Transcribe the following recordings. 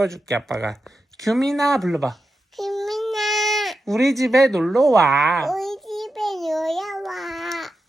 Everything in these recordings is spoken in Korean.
불러줄게 아빠가. 규민아 불러봐. 김민아, 우리 집에 놀러 와. 우리 집에 놀러와.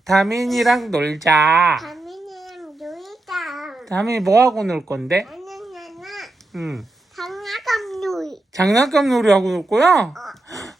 다민이랑 놀자. 다민이랑 놀자. 다민이 뭐 하고 놀 건데? 나나나나, 응. 장난감 놀이. 장난감 놀이 하고 놀 거야?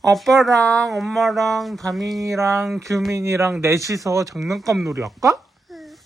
아빠랑 엄마랑 다민이랑 규민이랑 넷이서 장난감 놀이 할까?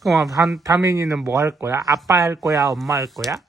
그럼 다, 다민이는 뭐 할 거야? 아빠 할 거야? 엄마 할 거야?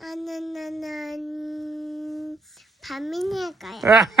나나나나, 다민이 가요.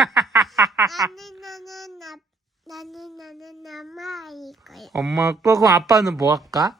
나는 나는 나 나는 나는 나마 이거요. 엄마? 그럼 아빠는 뭐 할까?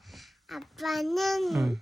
아빠는 응.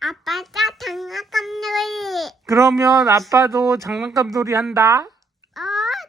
아빠가 장난감 놀이. 그러면 아빠도 장난감 놀이 한다? 어,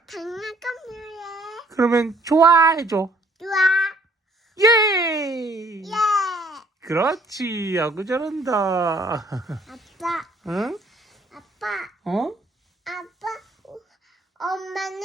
장난감 놀이. 그러면 좋아 해줘. 좋아. 예! 예. 그렇지. 아구 잘한다. 아빠, 응? 아빠, 어? 아빠. 엄마는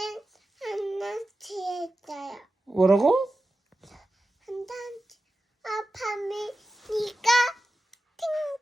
한단치 했어요. 뭐라고? 아빠는 네가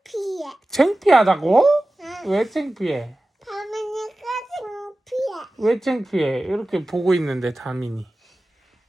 창피해. 창피하다고? 응. 왜 창피해? 다민이가 창피해. 왜 창피해? 이렇게 보고 있는데 다민이.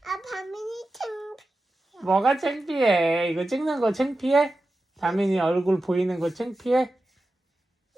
아, 다민이 창피. 뭐가 창피해? 이거 찍는 거 창피해? 다민이 얼굴 보이는 거 창피해?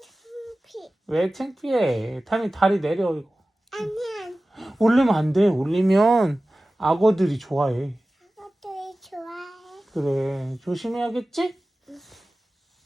창피. 왜 창피해? 다민이 다리 내려. 이거. 아니야. 올리면 안 돼. 올리면 악어들이 좋아해. 아빠도 좋아해. 그래. 조심해야겠지?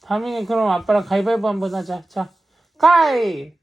다민이 그럼 아빠랑 가위바위보 한번 하자. 자, 가위!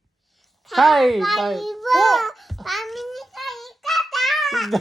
가위! 가위! 가위바위보. 어? 다민이가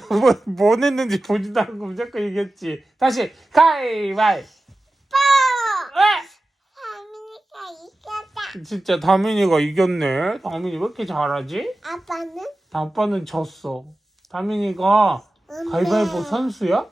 이거다. 뭐, 뭐 냈는지 보지도 않고 무조건 이겼지. 다시, 가위바위보! 진짜 다민이가 이겼네. 다민이 왜 이렇게 잘하지? 아빠는 아빠는 졌어. 다민이가 음배. 가위바위보 선수야?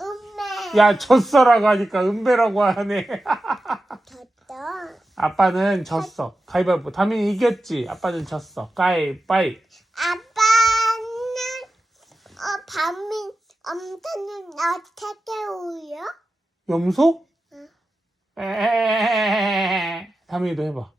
음메. 야, 졌어라고 하니까 은배라고 하네. 졌다. 아빠는 졌어. 가위바위보. 다민이 이겼지? 아빠는 졌어. 가위바위. 아빠는 어 밤이 엄마는 어떻게 울려? 염소? 응. 에에에에에에. 다민이도 해봐.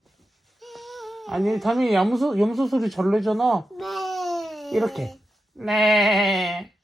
아니, 다민이 염소, 염소 소리 잘 내잖아. 네. 이렇게. 네. 네.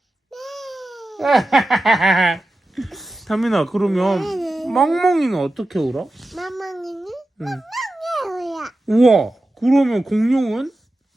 다민아, 그러면 멍멍이는 어떻게 울어? 마망이는 응. 울려. 우와, 그러면 공룡은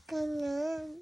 그는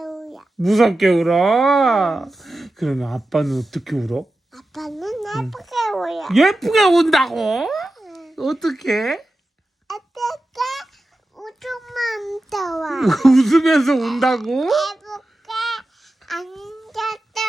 울려. 무섭게 울어. 그러면 아빠는 어떻게 울어? 아빠는 예쁘게 울려. 예쁘게 운다고? 응. 어떻게? 어떻게 우주만 떠와. 웃으면서 운다고? 예쁘게 앉았다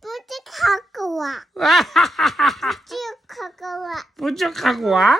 뿌듯하고 와. 뿌듯하고 와. 부족하고 와?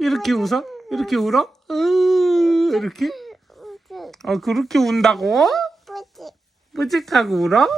이렇게 웃어? 이렇게 울어? 으, 이렇게? 아, 그렇게 운다고? 뿌듯. 뿌직하고 울어?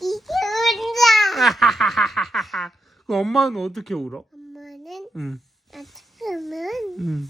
이게 운다. 그 엄마는 어떻게 울어? 엄마는 응, 아침은 응.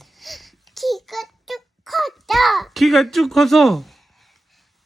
키가 쭉 컸다. 키가 쭉 커서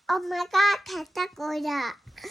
엄마가 계속 울어.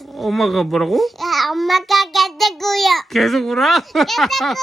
엄마가 뭐라고? 야, 엄마가 계속 울어. 계속 울어? 계속 울어.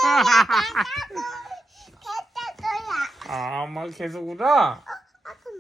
계속 울어. 아, 엄마 계속 울어? 아까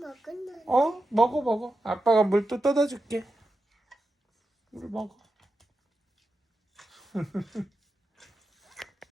먹었나? 어? 먹어, 먹어. 아빠가 물 또 떠다 줄게. 물 먹어.